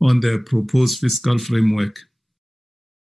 on the proposed fiscal framework.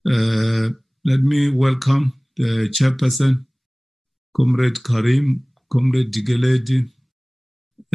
Uh, let me welcome the chairperson, Comrade Carrim, Comrade Dikeledi,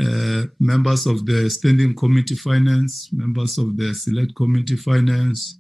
uh, members of the Standing Committee Finance, members of the Select Committee Finance,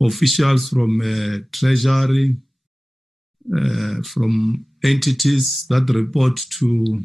officials from uh, Treasury, uh, from entities that report to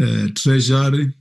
uh, Treasury,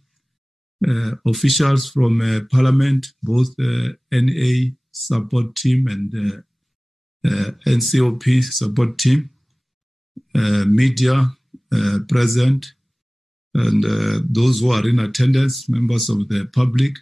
Uh, officials from uh, Parliament, both uh, the NA support team and uh, uh NCOP support team, media present, and those who are in attendance, members of the public,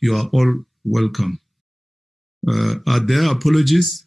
you are all welcome. are there apologies?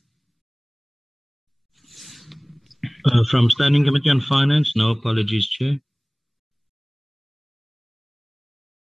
Uh, from Standing Committee on Finance, no apologies, Chair.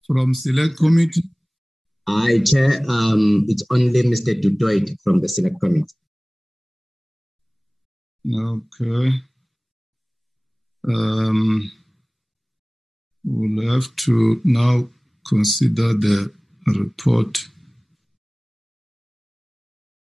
From Select Committee? I Chair, um, it's only Mr. du Toit from the Select Committee. Okay. Um, we'll have to now consider the report.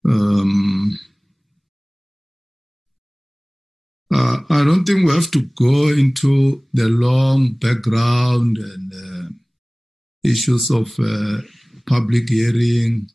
Um, uh, I don't think we have to go into the long background and uh, issues of uh, public hearing,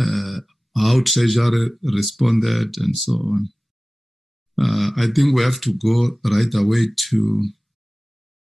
uh, how Treasury responded, and so on. Uh, I think we have to go right away to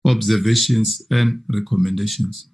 observations and recommendations.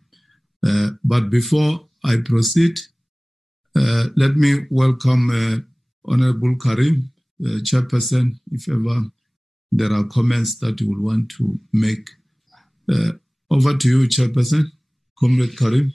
Uh, but before I proceed, uh, let me welcome uh, Honorable Carrim, Chairperson, if ever there are comments that you will want to make. over to you, Chairperson. Comrade Carrim.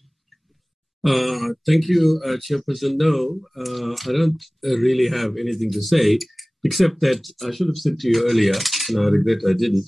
Uh, thank you, uh, Chairperson. No, uh, I don't uh, really have anything to say, except that I should have said to you earlier, and I regret I didn't.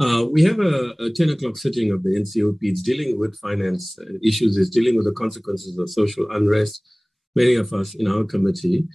Uh, we have a, a, 10 o'clock sitting of the NCOP. It's dealing with finance uh, issues, it's dealing with the consequences of social unrest. Many of us in our committee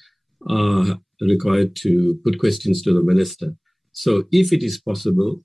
are required to put questions to the minister. So, if it is possible,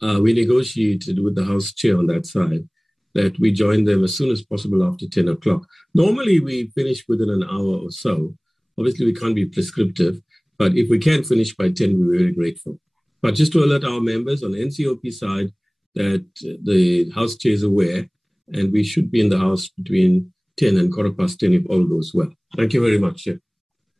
we negotiated with the House chair on that side that we join them as soon as possible after 10 o'clock. Normally, we finish within an hour or so. Obviously, we can't be prescriptive, but if we can finish by 10, we're very grateful. But just to alert our members on the NCOP side that the House chair is aware, and we should be in the House between 10 and quarter past 10 if all goes well. Thank you very much.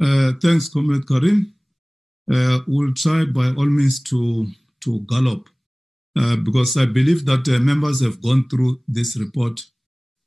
Uh, thanks, Comrade Carrim. Uh, we'll try by all means to, to gallop uh, because I believe that uh, members have gone through this report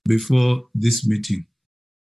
before this meeting.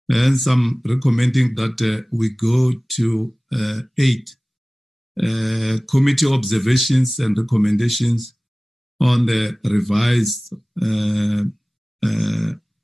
And I'm recommending that uh, we go to uh, eight uh, committee observations and recommendations on the revised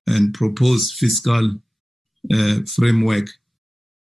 and proposed fiscal framework.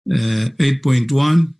8.1.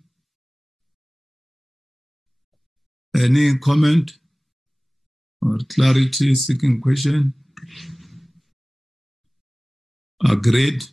Any comment? Or clarity seeking question. Agreed.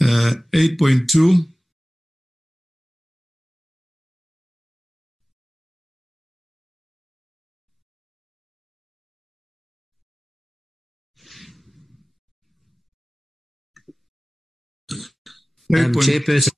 Uh, 8.2. Um, chairperson,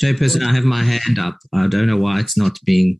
chairperson, I have my hand up. I don't know why it's not being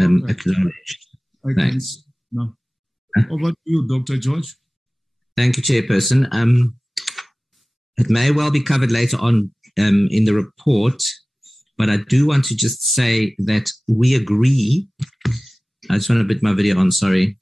um, okay. acknowledged. Thanks. No. Over to you, Dr. George. Thank you, Chairperson. Um, it may well be covered later on um, in the report, but I do want to just say that we agree. I just want to put my video on, sorry.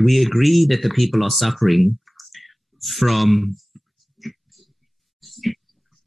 We agree that the people are suffering from,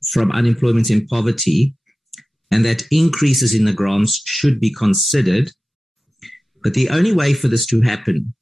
from unemployment and poverty, and that increases in the grants should be considered but the only way for this to happen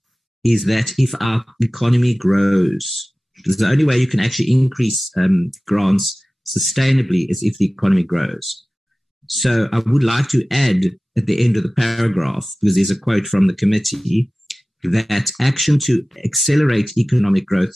is that if our economy grows, the only way you can actually increase um, grants sustainably is if the economy grows. So I would like to add at the end of the paragraph, because there's a quote from the committee, that action to accelerate economic growth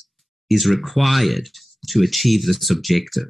is required to achieve this objective.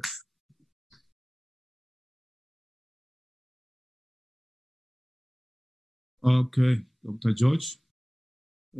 Okay. Dr. George?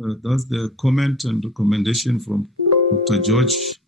Uh, that's the comment and recommendation from Dr. George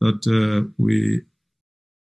that uh, we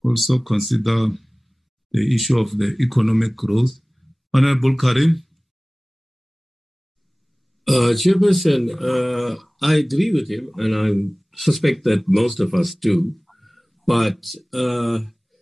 also consider the issue of the economic growth. Honorable Carrim. Uh, Chairperson, uh, I agree with him, and I suspect that most of us do. But uh,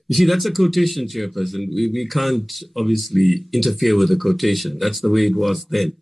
you see, that's a quotation, Chairperson. We, we can't obviously interfere with a quotation. That's the way it was then.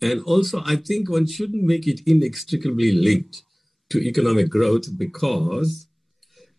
And also, I think one shouldn't make it inextricably linked to economic growth because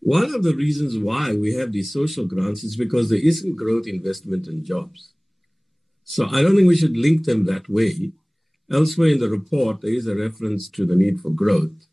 one of the reasons why we have these social grants is because there isn't growth, investment, and jobs. So I don't think we should link them that way. Elsewhere in the report, there is a reference to the need for growth.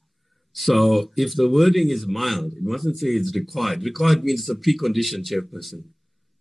So if the wording is mild, it mustn't say it's required. Required means it's a precondition, chairperson.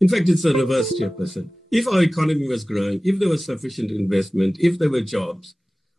In fact, it's a reverse, chairperson. If our economy was growing, if there was sufficient investment, if there were jobs,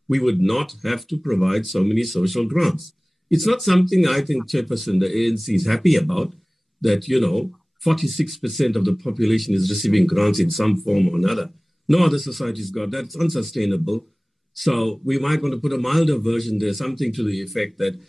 we would not have to provide so many social grants. It's not something I think, Chairperson, the ANC is happy about that, you know, 46% of the population is receiving grants in some form or another. No other society's got that. It's unsustainable. So we might want to put a milder version there, something to the effect that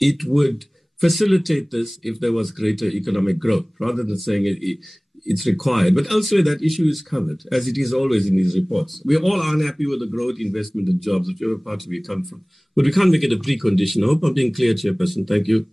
it would facilitate this if there was greater economic growth, rather than saying it, it's required. But elsewhere, that issue is covered, as it is always in these reports. We're all unhappy with the growth, investment, and jobs, whichever party we come from. But we can't make it a precondition. I hope I'm being clear, Chairperson. Thank you.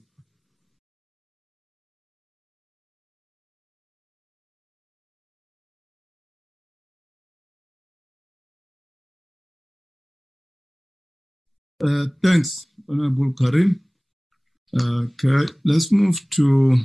Uh, thanks, Honorable Carrim. Uh, okay, let's move to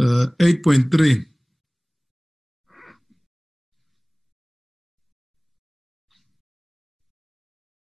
uh, 8.3.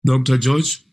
Dr. George.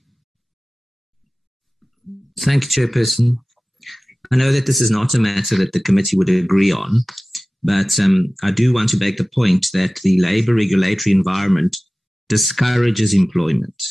Thank you, Chairperson. I know that this is not a matter that the committee would agree on, but um, I do want to make the point that the labour regulatory environment discourages employment.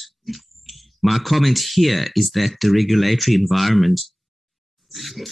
My comment here is that the regulatory environment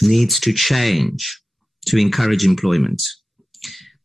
needs to change to encourage employment.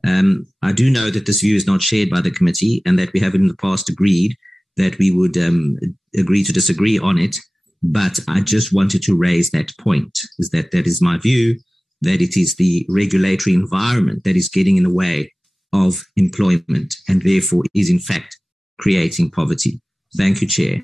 Um, I do know that this view is not shared by the committee and that we have in the past agreed that we would um, agree to disagree on it. But I just wanted to raise that point is that that is my view that it is the regulatory environment that is getting in the way of employment and therefore is in fact creating poverty. Thank you, Chair.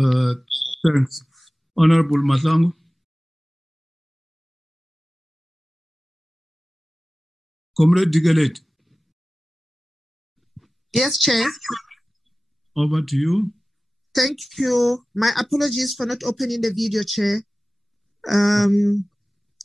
Uh, thanks. Honorable Mahlangu. Comrade Dikeledi. Yes, Chair. Over to you. Thank you. My apologies for not opening the video, Chair. Um,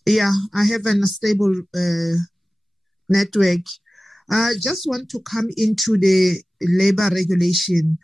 yeah, I have an unstable uh, network. I just want to come into the labor regulation.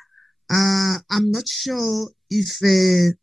Uh, I'm not sure if uh,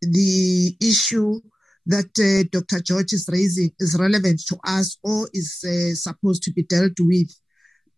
the issue that uh, Dr. George is raising is relevant to us or is uh, supposed to be dealt with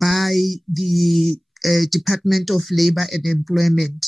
by the uh, Department of Labor and Employment.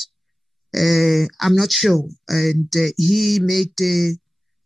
Uh, I'm not sure. And he made a,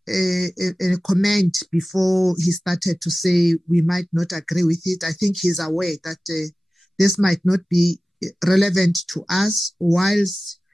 a, a, comment before he started to say we might not agree with it. I think he's aware that this might not be relevant to us, whilst uh,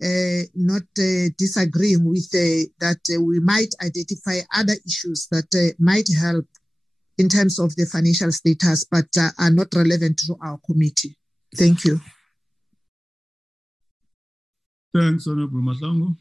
not uh, disagreeing with uh, that uh, we might identify other issues that uh, might help in terms of the financial status, but uh, are not relevant to our committee. Thank you. Thanks, Honorable Mahlangu.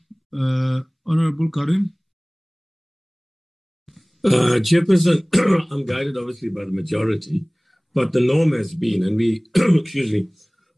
Honorable Carrim. Uh, Chairperson, I'm guided obviously by the majority, but the norm has been, and we, excuse me,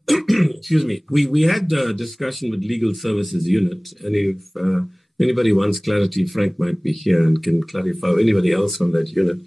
excuse me, we, we had a discussion with Legal Services Unit, and if uh, anybody wants clarity, Frank might be here and can clarify, anybody else from that unit.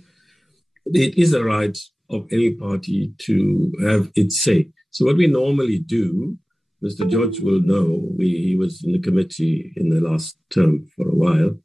It is a right of any party to have its say. So what we normally do, Mr. George will know, we, he was in the committee in the last term for a while,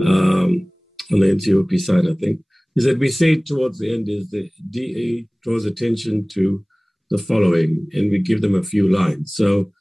um, on the NCOP side, I think, is that we say towards the end is the DA draws attention to the following, and we give them a few lines. So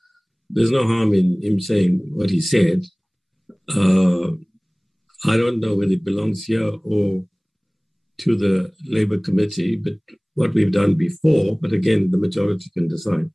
there's no harm in him saying what he said. Uh, I don't know whether it belongs here or to the Labour Committee, but what we've done before, but again, the majority can decide.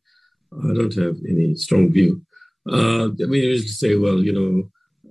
I don't have any strong view. Uh, we used to say, well, you know,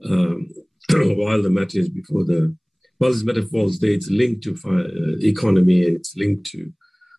um, while the matter is before the, while this matter falls there, it's linked to uh, economy and it's linked to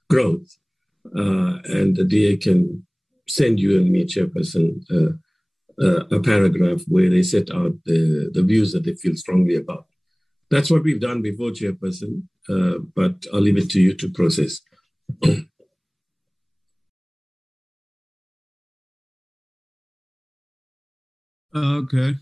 growth. Uh, and the DA can send you and me, Chairperson, uh, uh, a paragraph where they set out the, the views that they feel strongly about. That's what we've done before, Chairperson, uh, but I'll leave it to you to process. Okay.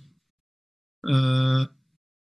Uh,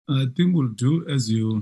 I think we'll do as you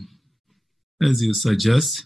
as you suggest,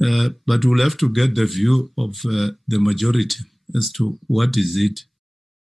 uh, but we'll have to get the view of uh, the majority as to what is it,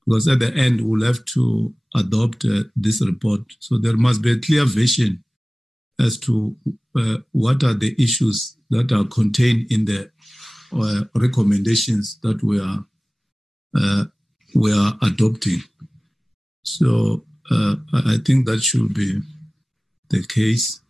because at the end we'll have to adopt uh, this report. So there must be a clear vision as to uh, what are the issues that are contained in the uh, recommendations that we are we are adopting. So I think that should be the case.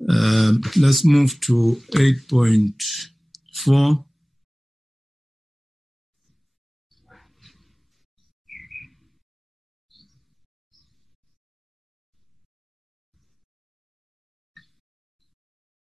Um, let's move to 8.4.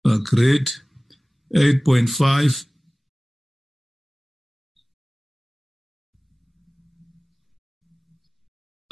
Uh, great. 8.5.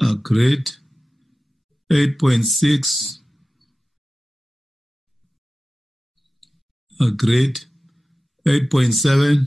Uh, great. 8.6. Great. 8.7.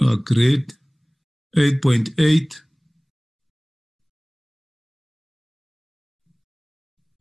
Uh, great. 8.8.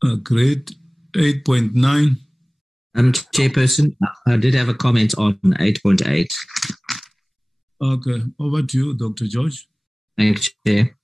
Uh, great. 8.9. Um, Chairperson, I did have a comment on 8.8. Okay, over to you, Dr. George. Thanks, Chair.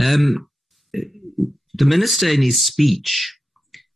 Um, the minister in his speech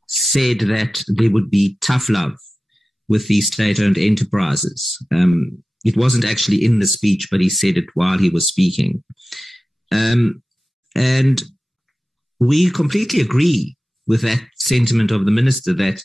said that there would be tough love with the state-owned enterprises. Um, it wasn't actually in the speech, but he said it while he was speaking. Um, and we completely agree with that sentiment of the minister that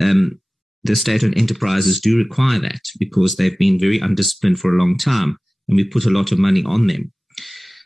um, the state-owned enterprises do require that because they've been very undisciplined for a long time and we put a lot of money on them.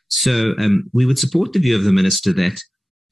So um, we would support the view of the minister that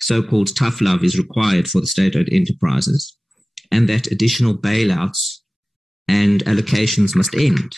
so-called tough love is required for the state-owned enterprises and that additional bailouts and allocations must end.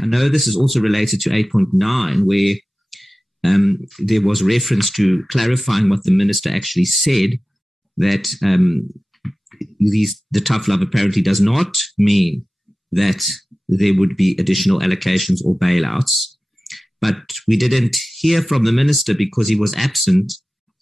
I know this is also related to 8.9, where um, there was reference to clarifying what the minister actually said, that um, these, the tough love apparently does not mean that there would be additional allocations or bailouts. But we didn't hear from the minister because he was absent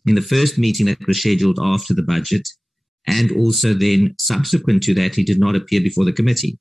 in the first meeting that was scheduled after the budget. And also then subsequent to that, he did not appear before the committee.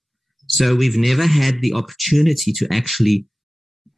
So we've never had the opportunity to actually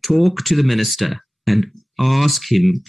talk to the minister and ask him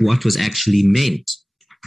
what was actually meant.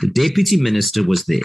The deputy minister was there,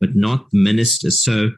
but not the minister. So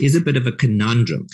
it is a bit of a conundrum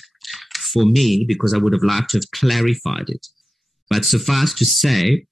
for me because I would have liked to have clarified it. But suffice to say,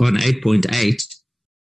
on 8.8,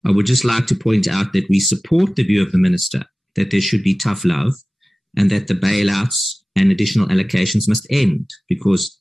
I would just like to point out that we support the view of the minister that there should be tough love and that the bailouts and additional allocations must end because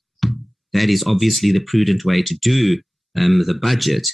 that is obviously the prudent way to do um, the budget.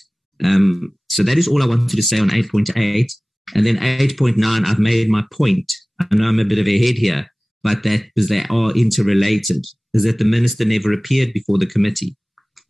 Um, so that is all I wanted to say on 8.8. And then 8.9, I've made my point. I know I'm a bit of a head here, but that because they are interrelated, is that the minister never appeared before the committee.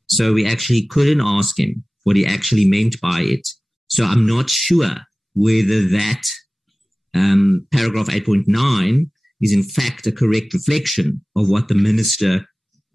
So we actually couldn't ask him what he actually meant by it. So I'm not sure whether that um, paragraph 8.9 is in fact a correct reflection of what the minister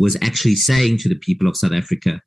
was actually saying to the people of South Africa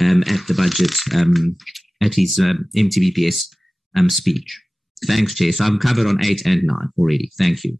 um, at the budget, um, at his um, MTBPS um, speech. Thanks, Chair. So I'm covered on 8 and 9 already. Thank you.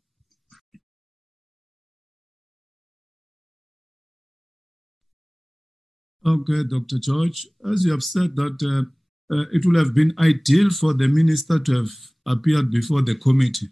Okay, Dr. George, as you have said that uh, uh, it would have been ideal for the minister to have appeared before the committee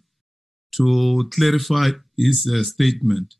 to clarify his uh, statement.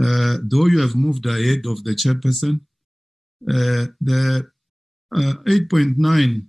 Uh, though you have moved ahead of the chairperson, uh, the uh, 8.9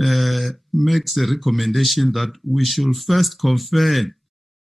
uh, makes a recommendation that we should first confer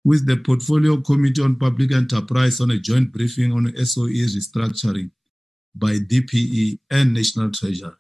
with the Portfolio Committee on Public Enterprise on a joint briefing on SOE restructuring by DPE and National Treasury.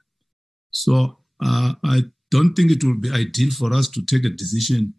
So uh, I don't think it will be ideal for us to take a decision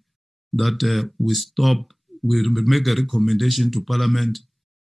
that uh, we stop, we make a recommendation to Parliament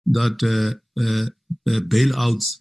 that uh, uh, uh bailouts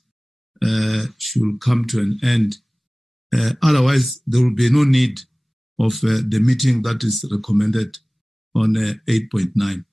uh, should come to an end. otherwise, there will be no need of the meeting that is recommended on 8.9.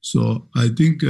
So I think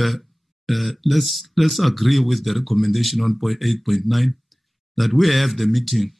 let's let's agree with the recommendation on point 8.9 that we have the meeting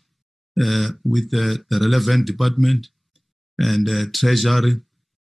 with the, the, relevant department and uh, treasury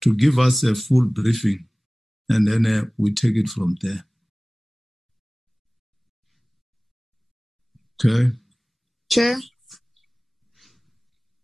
to give us a full briefing and then uh, we take it from there. Okay. Chair.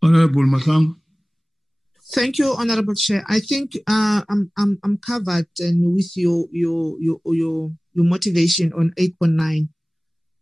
Honorable Makang. Thank you, Honorable Chair. I think uh, I'm, I'm, I'm covered and with your, your, your, your, your motivation on 8.9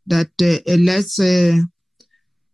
that uh, let's uh,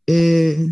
uh,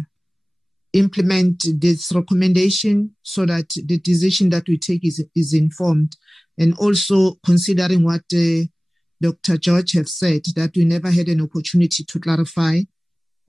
implement this recommendation so that the decision that we take is, is informed. And also considering what uh, Dr. George have said, that we never had an opportunity to clarify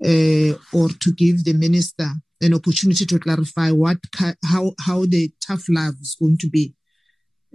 uh, or to give the minister an opportunity to clarify what how how the tough love is going to be.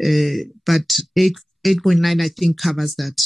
Uh, but 8, 8.9, I think, covers that.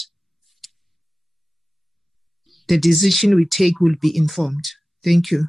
The decision we take will be informed. Thank you.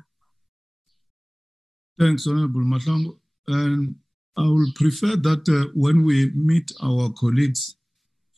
Thanks, Honorable Mahlangu. And I will prefer that uh, when we meet our colleagues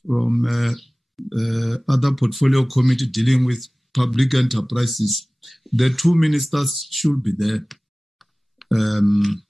from uh, uh, other portfolio committee dealing with public enterprises, the two ministers should be there. Um,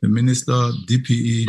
the minister DPE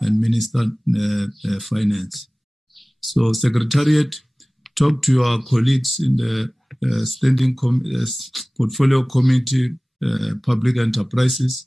and minister uh, uh, finance. So secretariat, talk to your colleagues in the standing com- uh, portfolio committee, uh, public enterprises,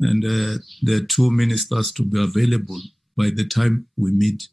and uh, the two ministers to be available by the time we meet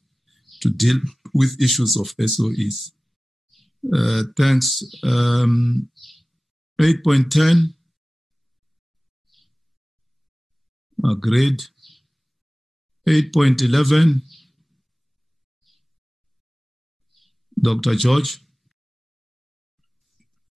to deal with issues of SOEs. Uh, thanks. Um, 8.10. Agreed. 8.11. Dr. George.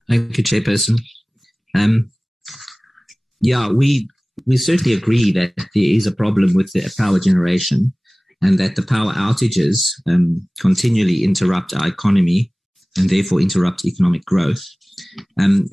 Thank you, Chairperson. Um, yeah, we we certainly agree that there is a problem with the power generation and that the power outages um, continually interrupt our economy and therefore interrupt economic growth. Um,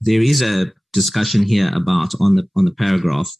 there is a discussion here about on the on the paragraph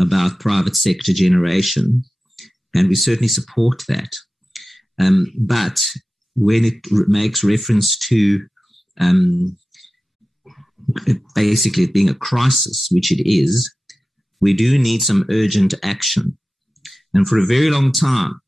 about private sector generation, and we certainly support that. Um, but when it makes reference to um, basically being a crisis, which it is, we do need some urgent action. And for a very long time,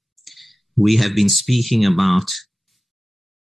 we have been speaking about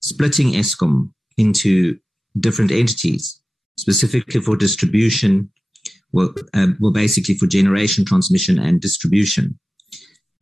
splitting Eskom into different entities, specifically for distribution, well, um, well basically for generation, transmission, and distribution.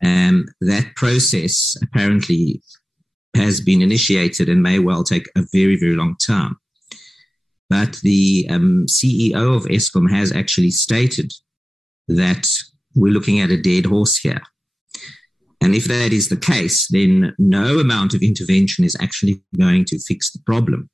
Um, that process apparently has been initiated and may well take a very, very long time. But the um, CEO of Eskom has actually stated that we're looking at a dead horse here. And if that is the case, then no amount of intervention is actually going to fix the problem.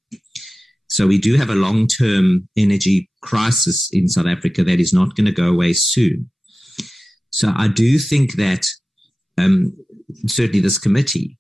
So we do have a long term energy crisis in South Africa that is not going to go away soon. So I do think that um, certainly this committee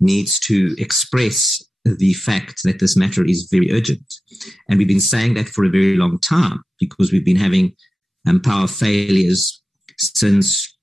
needs to express the fact that this matter is very urgent. And we've been saying that for a very long time because we've been having um, power failures since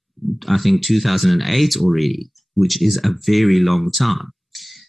I think 2008 already, which is a very long time.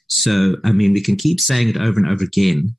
So, I mean, we can keep saying it over and over again,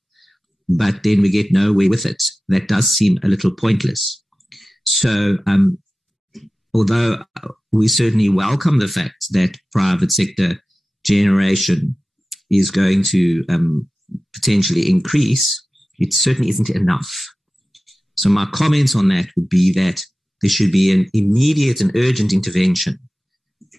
but then we get nowhere with it. That does seem a little pointless. So, um, although we certainly welcome the fact that private sector generation is going to um, potentially increase, it certainly isn't enough. So, my comments on that would be that there should be an immediate and urgent intervention,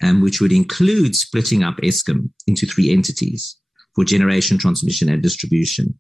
um, which would include splitting up Eskom into three entities for generation, transmission, and distribution,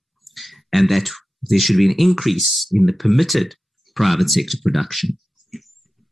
and that there should be an increase in the permitted private sector production.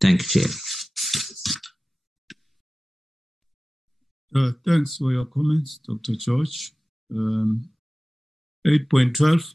Thank you, Chair. Uh, thanks for your comments, Dr. George. Um, 8.12.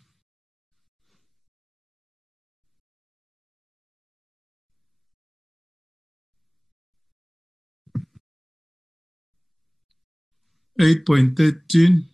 Eight point thirteen.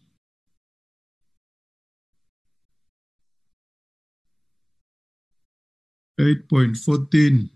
Eight point fourteen.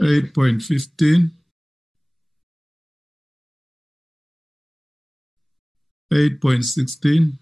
8.15, 8.16,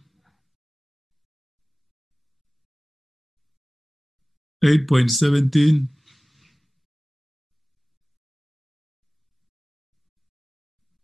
8.17,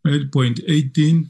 8.18,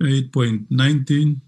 8.19,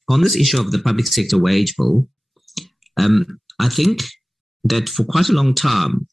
on this issue of the public sector wage bill, um, I think that for quite a long time,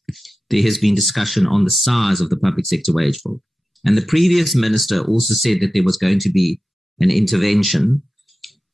there has been discussion on the size of the public sector wage bill. And the previous minister also said that there was going to be an intervention.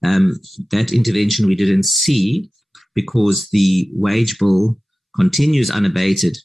Um, that intervention we didn't see because the wage bill continues unabated,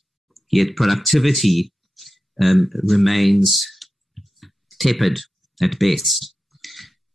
yet productivity um, remains tepid at best.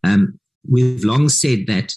Um, we've long said that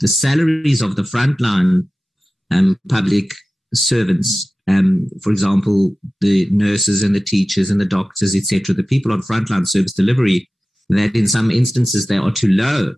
the salaries of the frontline um, public servants, um, for example, the nurses and the teachers and the doctors, etc., the people on frontline service delivery, that in some instances they are too low,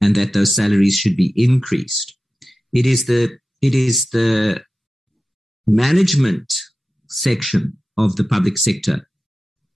and that those salaries should be increased. It is the it is the management section of the public sector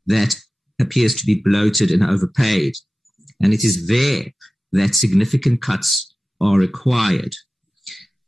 that appears to be bloated and overpaid, and it is there that significant cuts are required.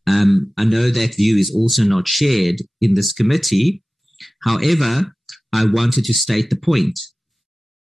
Um, I know that view is also not shared in this committee. However, I wanted to state the point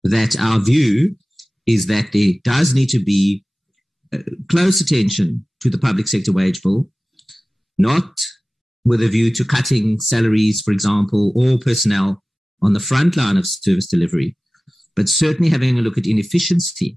that our view is that there does need to be uh, close attention to the public sector wage bill, not with a view to cutting salaries, for example, or personnel on the front line of service delivery, but certainly having a look at inefficiency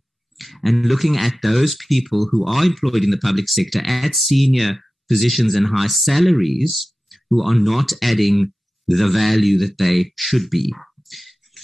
and looking at those people who are employed in the public sector at senior positions and high salaries who are not adding the value that they should be.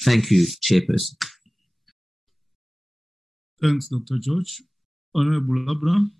Thank you, Chairperson. Thanks, Dr. George. Honorable Abraham.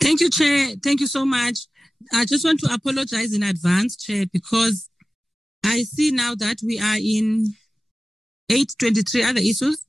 Thank you, Chair. Thank you so much. I just want to apologize in advance, Chair, because I see now that we are in 823 other issues.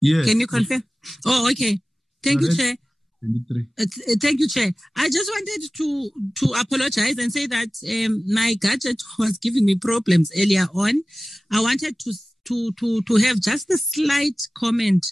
Yes. Can you confirm? Oh, okay. Thank you, Chair. 23. Th- uh, thank you, Chair. I just wanted to to apologize and say that um, my gadget was giving me problems earlier on. I wanted to to to to have just a slight comment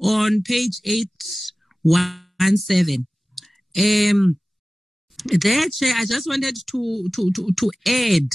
on page eight one seven. Um, there, Chair, I just wanted to to to to add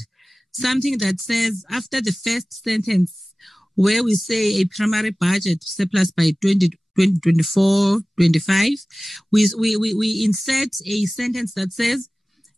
something that says after the first sentence where we say a primary budget surplus by 20, 2024 25 we, we, we, we insert a sentence that says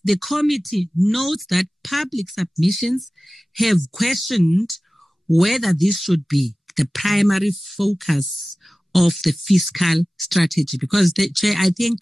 the committee notes that public submissions have questioned whether this should be the primary focus of the fiscal strategy. Because the chair i think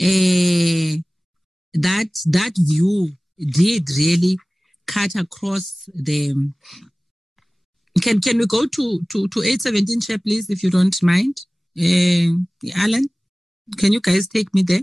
uh, that that view did really cut across the can can we go to to to 817 chair please if you don't mind? Uh, alan can you guys take me there?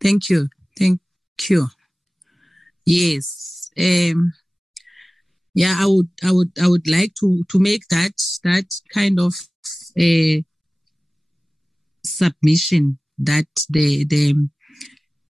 Thank you thank you. Yes um yeah i would i would i would like to to make that that kind of uh, submission that the the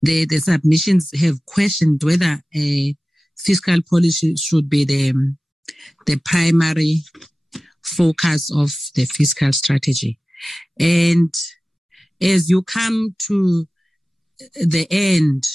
the, the submissions have questioned whether a fiscal policy should be the the primary focus of the fiscal strategy. And as you come to the end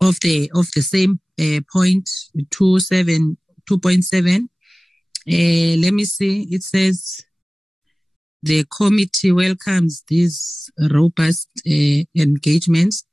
of the of the same uh, point two seven two point seven, uh, let me see. It says the committee welcomes these robust uh, engagements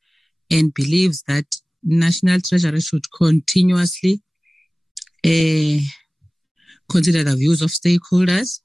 and believes that national treasury should continuously uh, consider the views of stakeholders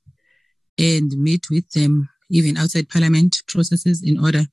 and meet with them even outside parliament processes in order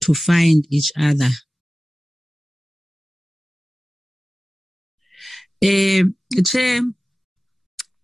to find each other. Uh, Chair,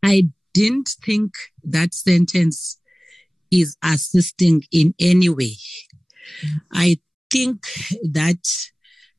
I didn't think that sentence is assisting in any way. I think that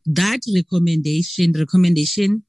that recommendation, recommendation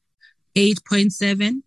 8.7,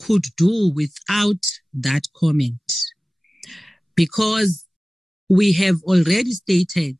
could do without that comment. Because we have already stated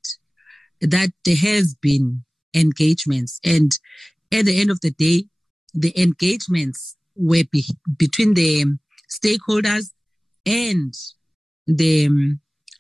that there has been engagements and at the end of the day the engagements were be, between the stakeholders and the,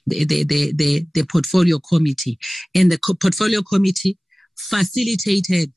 the, the, the, the, portfolio committee. And the portfolio committee facilitated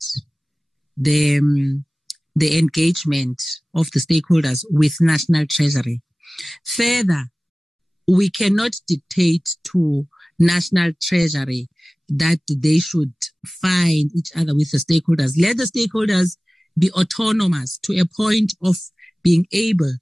the um, the engagement of the stakeholders with National Treasury. Further, we cannot dictate to National Treasury that they should find each other with the stakeholders. Let the stakeholders be autonomous to a point of being able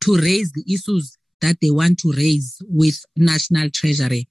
to raise the issues that they want to raise with National Treasury.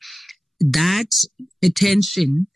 That attention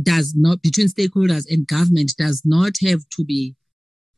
does not, between stakeholders and government, does not have to be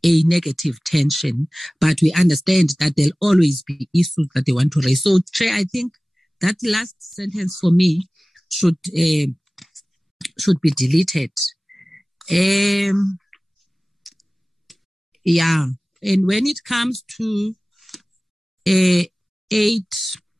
a negative tension, but we understand that there'll always be issues that they want to raise. So, Trey, I think that last sentence for me should uh, should be deleted. Um, yeah, and when it comes to uh, eight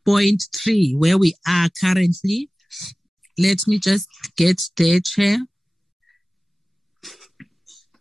point three, where we are currently, let me just get there, Chair.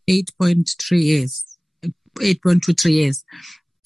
8.3 years. 8.23 years.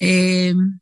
Um,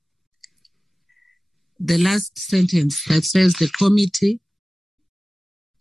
the last sentence that says the committee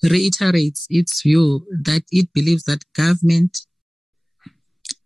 reiterates its view that it believes that government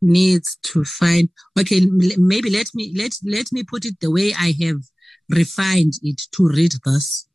needs to find okay maybe let me let let me put it the way i have refined it to read this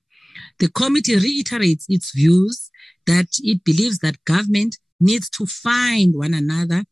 the committee reiterates its views that it believes that government needs to find one another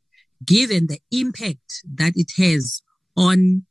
given the impact that it has on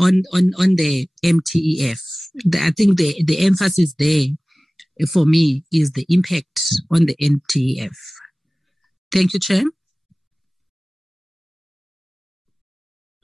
on on on the MTEF. The, I think the the emphasis there for me is the impact on the MTEF. Thank you, Chair.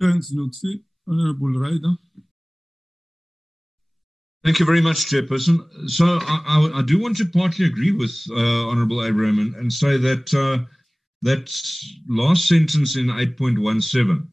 Thanks, Noxie. Honorable Ryder. Thank you very much, Chairperson. So I, I, I do want to partly agree with uh, Honorable Abraham and, and say that uh, that last sentence in 8.17,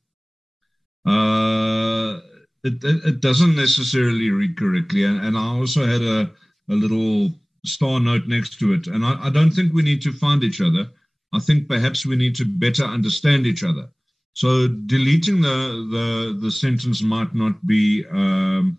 uh, it, it, doesn't necessarily read correctly. And, and I also had a, a little star note next to it. And I, I, don't think we need to find each other. I think perhaps we need to better understand each other. So deleting the, the, the sentence might not be um,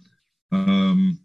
um,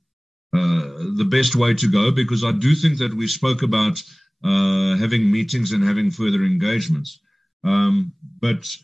the best way to go because I do think that we spoke about uh, having meetings and having further engagements. Um, but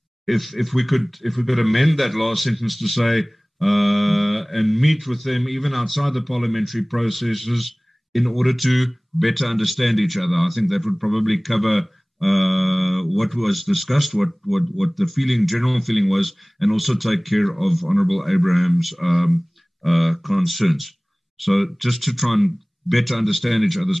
if if we could if we could amend that last sentence to say uh, and meet with them even outside the parliamentary processes in order to better understand each other, I think that would probably cover uh, what was discussed, what what what the feeling, general feeling was, and also take care of Honourable Abraham's um, uh, concerns. So just to try and better understand each other's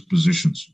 positions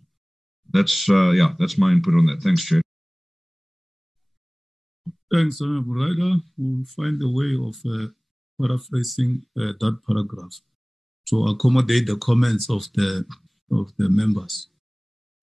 that's uh, yeah, that's my input on that. Thanks, Chair. Thanks, Honorable. We'll find a way of uh, paraphrasing uh, that paragraph to accommodate the comments of the of the members.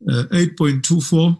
Uh, 8.24.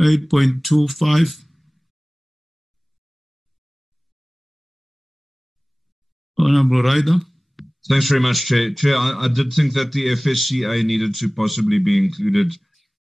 8.25. Honorable. Thanks very much, Chair. Chair, I, I, did think that the FSCA needed to possibly be included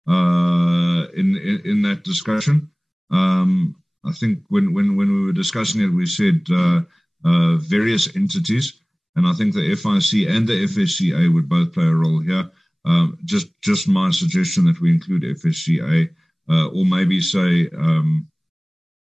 uh, in, in, in that discussion. Um, I think when, when when we were discussing it, we said uh, uh, various entities, and I think the FIC and the FSCA would both play a role here. Um, just just my suggestion that we include FSCA, uh, or maybe say. Um,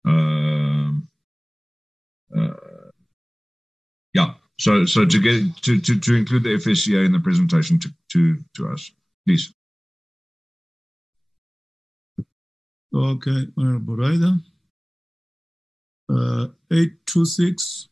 um uh, so so to get to, to, to include the FSCA in the presentation to, to, to us, please. Okay, Honorable Ryder. Uh, 826.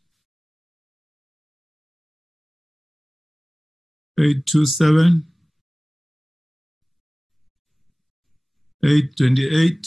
827. 828.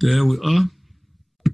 There we are.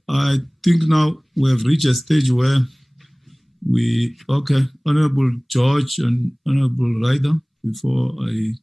I think now we have reached a stage where we, okay, Honorable George and Honorable Ryder, before I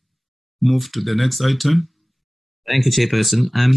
move to the next item. Thank you, Chairperson. Um,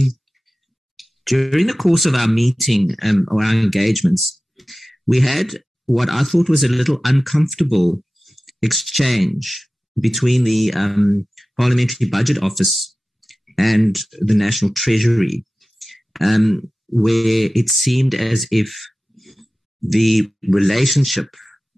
during the course of our meeting um, or our engagements, we had what I thought was a little uncomfortable exchange between the um, Parliamentary Budget Office and the National Treasury. Um, where it seemed as if the relationship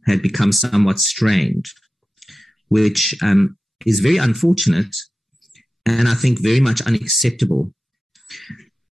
had become somewhat strained, which um, is very unfortunate and I think very much unacceptable.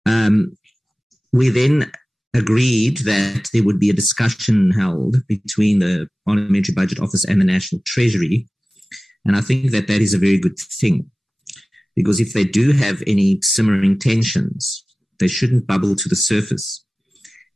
Um, we then agreed that there would be a discussion held between the Parliamentary Budget Office and the National Treasury. And I think that that is a very good thing because if they do have any simmering tensions, they shouldn't bubble to the surface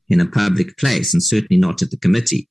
in a public place and certainly not at the committee.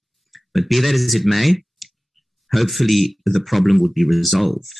But be that as it may, hopefully the problem would be resolved.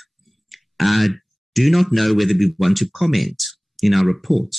I do not know whether we want to comment in our report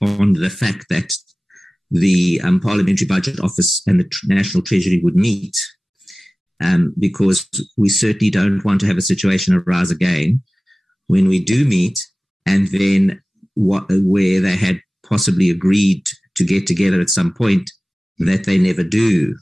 on the fact that the um, Parliamentary Budget Office and the National Treasury would meet, um, because we certainly don't want to have a situation arise again when we do meet and then what, where they had possibly agreed to get together at some point that they never do.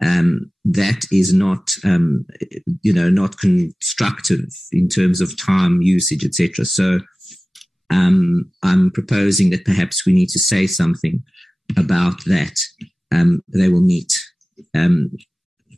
Um, that is not, um, you know, not constructive in terms of time usage, etc. So um, I'm proposing that perhaps we need to say something about that. Um, they will meet. Um,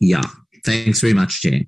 yeah. Thanks very much, Chair.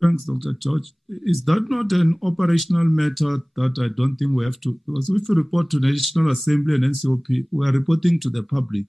Thanks, Dr. George. Is that not an operational matter that I don't think we have to? Because if we report to National Assembly and NCOP, we are reporting to the public.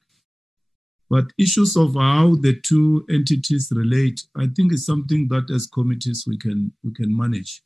But issues of how the two entities relate, I think is something that as committees we can we can manage.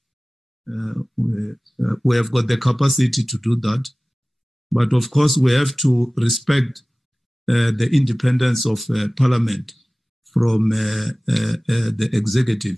Uh, we, uh, we have got the capacity to do that. But of course, we have to respect uh, the independence of uh, Parliament from uh, uh, the executive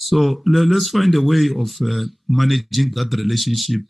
so let's find a way of uh, managing that relationship,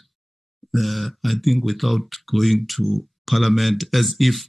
uh, I think, without going to Parliament as if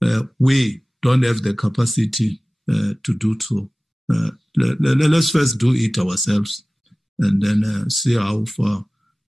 uh, we don't have the capacity uh, to do so. Uh, let, us first do it ourselves and then uh, see how far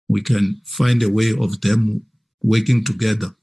we can find a way of them working together,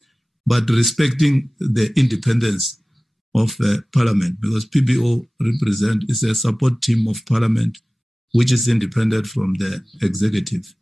but respecting the independence of Parliament because PBO represent is a support team of Parliament which is independent from the executive.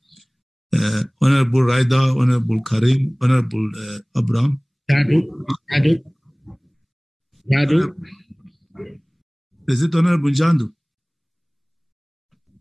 Uh, Honorable Ryder, Honorable Carrim, Honorable uh, Abraham. Yadu, Yadu, Yadu. Is it Honorable Jandu?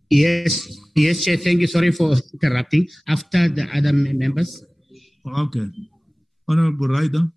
Yes, yes, Chair. Thank you. Sorry for interrupting. After the other members. Okay. Honorable Ryder.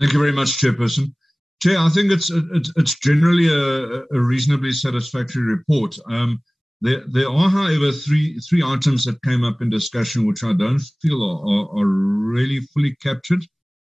Thank you very much, Chairperson. Chair, I think it's it's, it's generally a, a reasonably satisfactory report. Um, there, are, however, three three items that came up in discussion which I don't feel are, are, are really fully captured.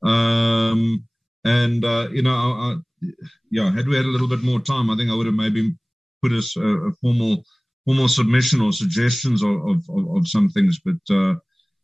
Um, and uh, you know, I, I, yeah, had we had a little bit more time, I think I would have maybe put us a, a formal formal submission or suggestions of of, of some things. But uh,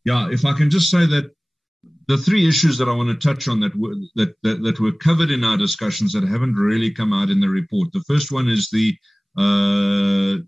yeah, if I can just say that the three issues that I want to touch on that were that, that that were covered in our discussions that haven't really come out in the report. The first one is the uh,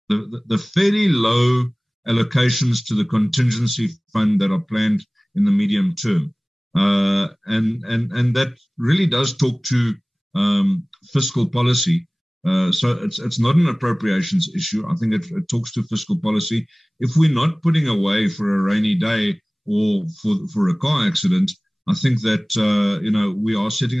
the, the, fairly low allocations to the contingency fund that are planned in the medium term. Uh, and, and, and that really does talk to um, fiscal policy. Uh, so it's, it's not an appropriations issue. I think it, it talks to fiscal policy. If we're not putting away for a rainy day or for, for a car accident, I think that uh, you know we are setting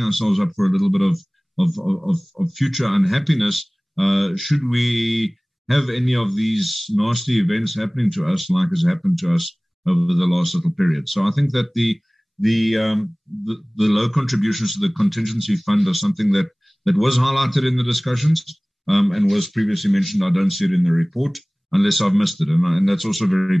ourselves up for a little bit of of, of, of future unhappiness. Uh, should we have any of these nasty events happening to us, like has happened to us over the last little period? So I think that the the, um, the the low contributions to the contingency fund are something that that was highlighted in the discussions um, and was previously mentioned. I don't see it in the report unless I've missed it, and, and that's also very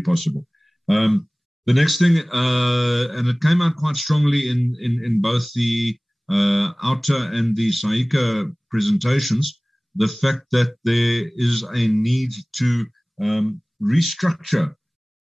possible. Um, the next thing, uh, and it came out quite strongly in in, in both the uh, OUTA and the SAICA presentations, the fact that there is a need to um, restructure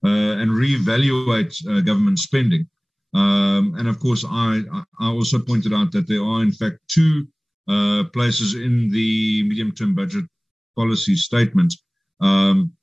uh, and reevaluate uh, government spending. Um, and of course, I, I also pointed out that there are, in fact, two uh, places in the medium term budget policy statement um,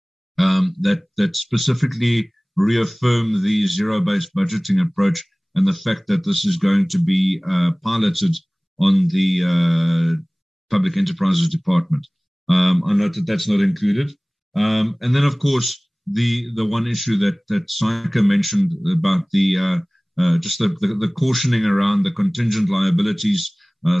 um, that, that specifically reaffirm the zero based budgeting approach and the fact that this is going to be uh, piloted on the uh, Public Enterprises Department. Um, I note that that's not included. Um, and then, of course, the the one issue that that SAICA mentioned about the uh, uh, just the, the, the, cautioning around the contingent liabilities, uh,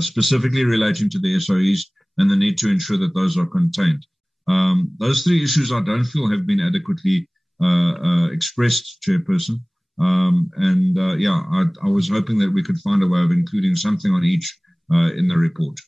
specifically relating to the SOEs, and the need to ensure that those are contained. Um, those three issues I don't feel have been adequately uh, uh, expressed, Chairperson. Um, and uh, yeah, I, I, was hoping that we could find a way of including something on each in the report.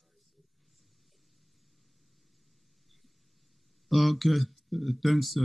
Okay, thanks,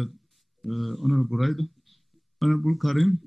Honorable Ryder. Honorable Carrim.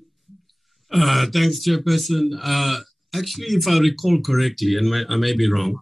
Uh, thanks, Chairperson. Uh, actually, if I recall correctly, and my, I may be wrong,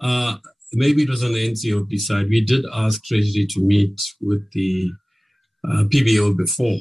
uh, maybe it was on the NCOP side, we did ask Treasury to meet with the uh, PBO before.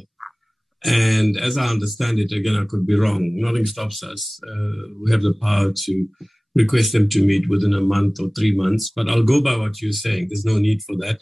And as I understand it, again, I could be wrong. Nothing stops us. Uh, we have the power to request them to meet within a month or three months. But I'll go by what you're saying. There's no need for that.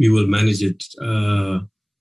We will manage it uh,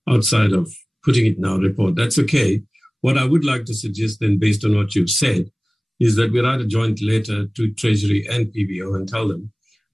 outside of putting it in our report. That's okay. What I would like to suggest, then, based on what you've said, is that we write a joint letter to Treasury and PBO and tell them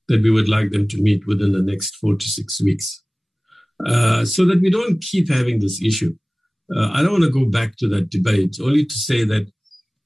that we would like them to meet within the next four to six weeks. Uh, so that we don't keep having this issue. Uh, I don't want to go back to that debate, only to say that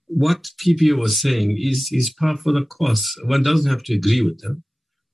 what PBO was saying is, is par for the course. One doesn't have to agree with them.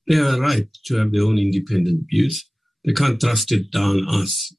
They have a right to have their own independent views. They can't trust it down us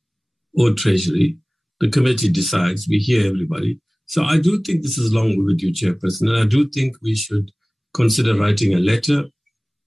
or Treasury. The committee decides, we hear everybody. So I do think this is long overdue, Chairperson, and I do think we should consider writing a letter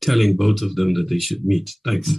telling both of them that they should meet. Thanks.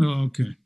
Oh, okay.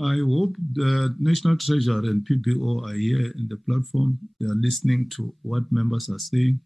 I hope the National Treasurer and PBO are here in the platform. They are listening to what members are saying.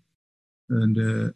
And uh,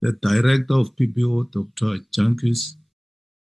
the director of PBO, Dr. Jantjies,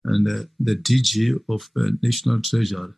and uh, the DG of uh, National Treasury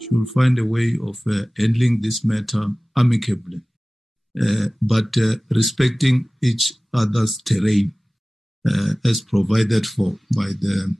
should find a way of uh, handling this matter amicably, uh, but uh, respecting each other's terrain uh, as provided for by the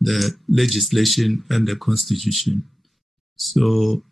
the legislation and the constitution. So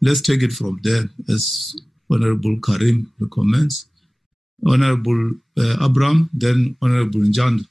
let's take it from there, as Honorable Carrim recommends. Honorable uh, Abraham, then Honorable Njand.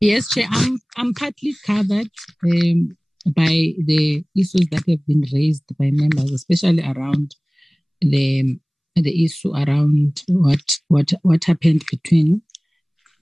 Yes, Chair, I'm, I'm partly covered um, by the issues that have been raised by members, especially around the the issue around what what what happened between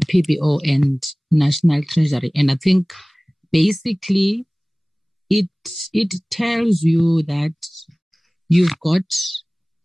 PBO and National Treasury. And I think basically it it tells you that you've got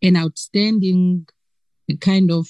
an outstanding kind of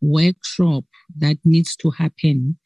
workshop that needs to happen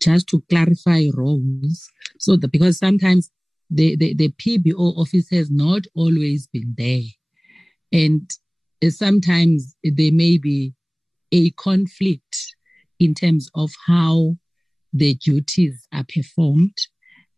just to clarify roles so that because sometimes the, the, the PBO office has not always been there. And sometimes there may be a conflict in terms of how the duties are performed.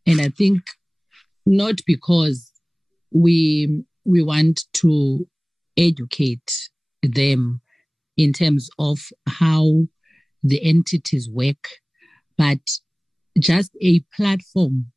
And I think not because we we want to educate them in terms of how the entities work, but just a platform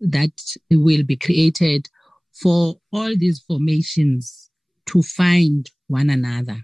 that will be created for all these formations to find one another.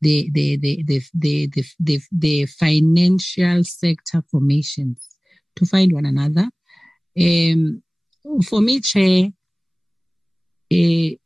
The, the, the, the, the, the, the, the financial sector formations to find one another. Um, for me, Chair, uh,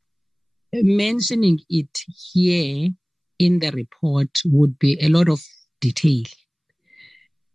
mentioning it here in the report would be a lot of detail.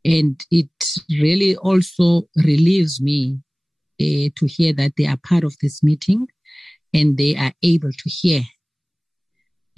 And it really also relieves me uh, to hear that they are part of this meeting and they are able to hear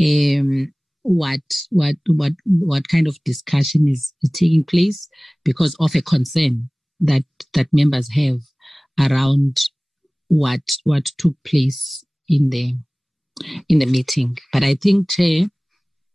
um, what what what what kind of discussion is, is taking place because of a concern that that members have around what what took place in the in the meeting. But I think, Chair,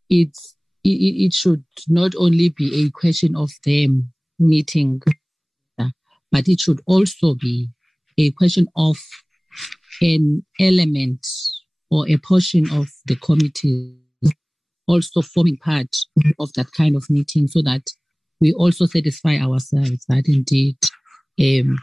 it's it, it should not only be a question of them meeting, but it should also be a question of an element or a portion of the committee also forming part of that kind of meeting so that we also satisfy ourselves that indeed um,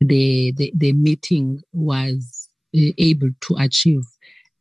the, the, the meeting was uh, able to achieve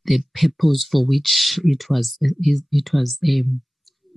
the purpose for which it was it was um,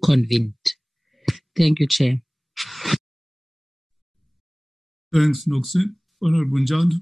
convened. Thank you, Chair. Thanks, Noxin. Honorable Njando.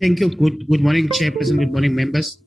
Thank you. Good good morning, Chairperson. Good morning, members.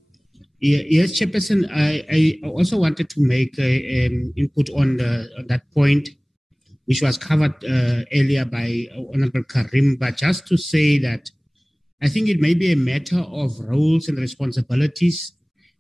Yes, Chairperson, I, I also wanted to make an um, input on, the, on that point, which was covered uh, earlier by Honorable Carrim, but just to say that I think it may be a matter of roles and responsibilities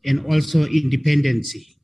and also independency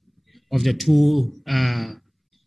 of the two uh,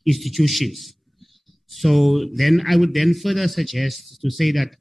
institutions. So then I would then further suggest to say that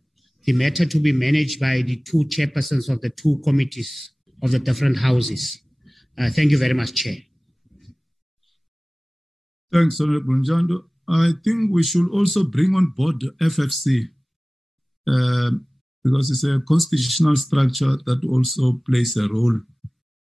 the matter to be managed by the two chairpersons of the two committees of the different houses. Uh, thank you very much, Chair. Thanks, Honorable Njando. I think we should also bring on board the FFC. Um, because it's a constitutional structure that also plays a role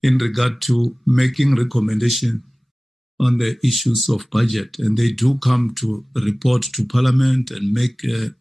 in regard to making recommendation on the issues of budget. And they do come to report to Parliament and make an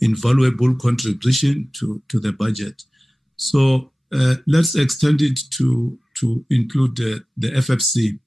invaluable contribution to, to the budget. So uh, let's extend it to, to include the, the FFC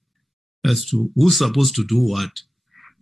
as to who's supposed to do what.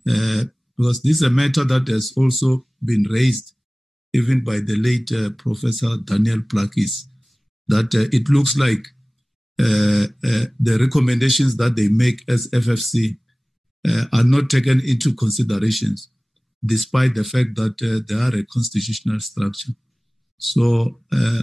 Uh, because this is a matter that has also been raised even by the late uh, Professor Daniel Plaatjies, that uh, it looks like uh, uh the recommendations that they make as FFC uh, are not taken into considerations, despite the fact that uh, they are a constitutional structure. So,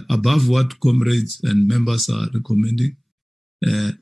above what comrades and members are recommending,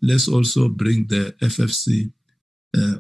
let's also bring the FFC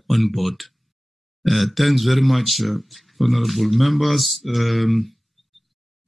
on board. thanks very much, honorable members. Um,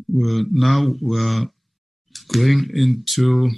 well, now we're going into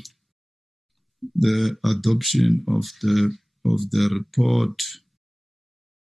the adoption of the of the report.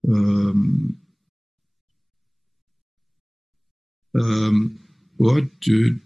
Um, um, what do,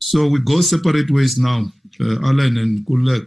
so we go separate ways now, uh, Alan and Kulek.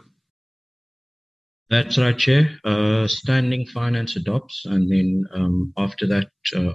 That's right, Chair. Uh, standing finance adopts, and then um, after that, uh,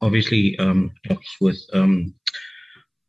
obviously um, adopts with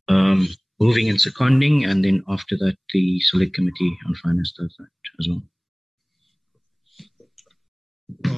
um, moving and seconding, and then after that, the select committee on finance does that as well.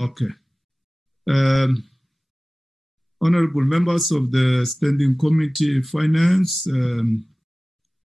Okay. Um, honorable members of the Standing Committee Finance, um,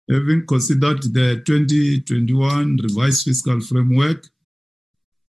having considered the 2021 revised fiscal framework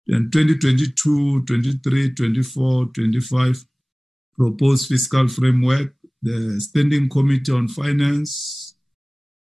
and 2022, 23, 24, 25 proposed fiscal framework, the Standing Committee on Finance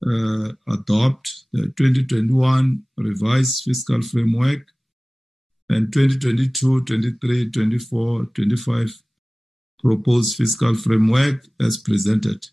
uh, adopt the 2021 revised fiscal framework and 2022, 23, 24, 25 proposed fiscal framework as presented.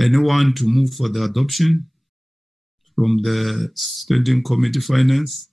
Anyone to move for the adoption from the Standing Committee Finance?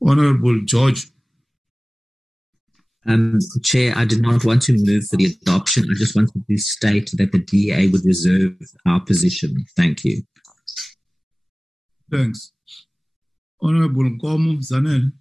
Honorable George um, Chair, I did not want to move for the adoption. I just wanted to state that the DA would reserve our position. Thank you. Thanks. Honorable Nkomo Zanele.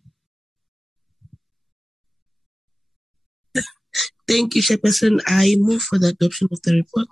Thank you, Chairperson. I move for the adoption of the report.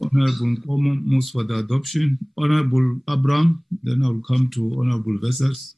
Honorable Nkomo moves for the adoption. Honorable Abraham, then I'll come to Honorable Vessels.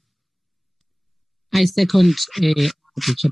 I second uh, chair.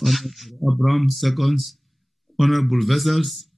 Honorable Abraham seconds. Honorable Vessels.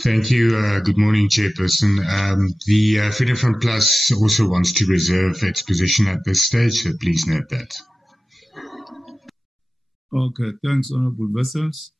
Thank you. Uh, good morning, Chairperson. Um, the uh, Freedom Front Plus also wants to reserve its position at this stage, so please note that. Okay, thanks, Honorable Vessels.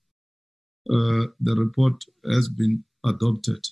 Uh, the report has been adopted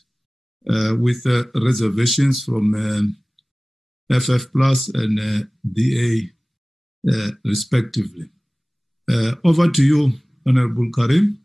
uh, with uh, reservations from um, FF Plus and uh, DA, uh, respectively. Uh, over to you, Honorable Carrim.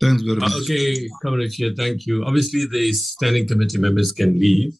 Thanks very much. Okay, Comrade Chair, thank you. Obviously, the standing committee members can leave.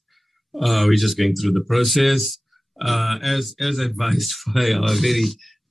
Uh, we're just going through the process. Uh, as, as advised by our very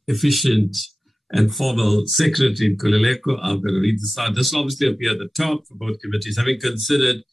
efficient and formal secretary, Kulileko, I'm going to read this out. This will obviously appear at the top for both committees. Having considered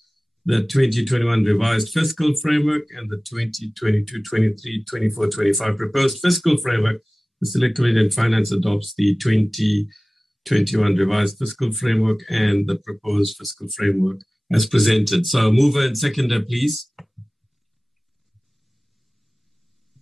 the 2021 revised fiscal framework and the 2022 23 24 25 proposed fiscal framework, the Select Committee on Finance adopts the 2021 revised fiscal framework and the proposed fiscal framework as presented. So, mover and seconder, please.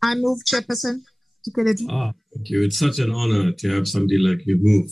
I move, Chairperson. Dikeledi. Ah, thank you. It's such an honor to have somebody like you move.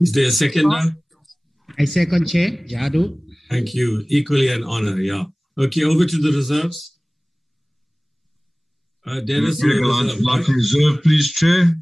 Is there a seconder? I second Chair, Jadu. Thank you. Equally an honor, yeah. Okay, over to the reserves. Uh, Dennis, you're a Like reserve, like right? reserve, please, Chair.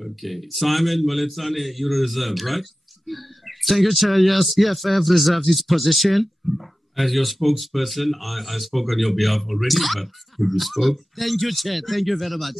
Okay. Simon Maletsane, you're a reserve, right? Thank you, Chair. Yes, EFF reserves its position. As your spokesperson, I, I spoke on your behalf already, but you spoke. Thank you, Chair. Thank you very much.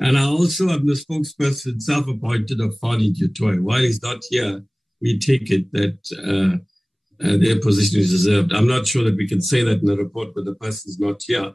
And I also am the spokesperson self-appointed of Fani du Toit. While he's not here, we take it that uh, uh, their position is reserved. I'm not sure that we can say that in the report, but the person's not here.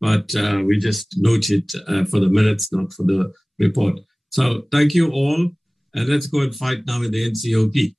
But uh, we just note it uh, for the minutes, not for the report. So thank you all, and let's go and fight now in the NCOP.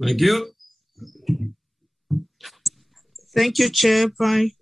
Thank you. Thank you, Chair. Bye.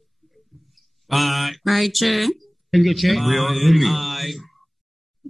Bye. Bye, Chair. Thank you, Chair. We are ending. Bye.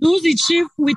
Do the chief with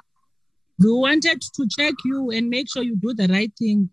we wanted to check you and make sure you do the right thing.